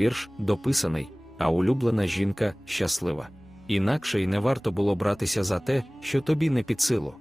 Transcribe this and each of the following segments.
Вірш дописаний, а улюблена жінка щаслива. Інакше й не варто було братися за те, що тобі не під силу.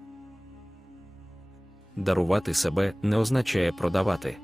Дарувати себе не означає продавати.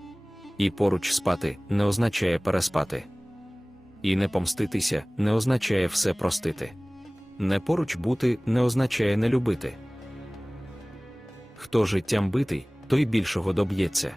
І поруч спати не означає переспати. І не помститися не означає все простити. Не поруч бути не означає не любити. Хто життям битий, той більшого доб'ється.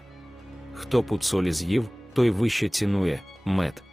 Хто пуд солі з'їв, той вище цінує мед.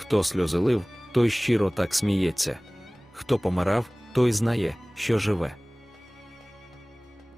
Хто сльози лив, той щиро так сміється. Хто помирав, той знає, що живе.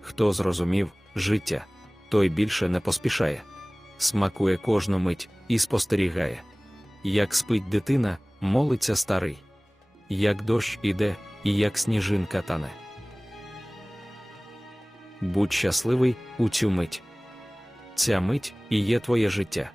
Хто зрозумів життя, той більше не поспішає. Смакує кожну мить і спостерігає. Як спить дитина, молиться старий. Як дощ іде, і як сніжинка тане. Будь щасливий у цю мить. Ця мить і є твоє життя.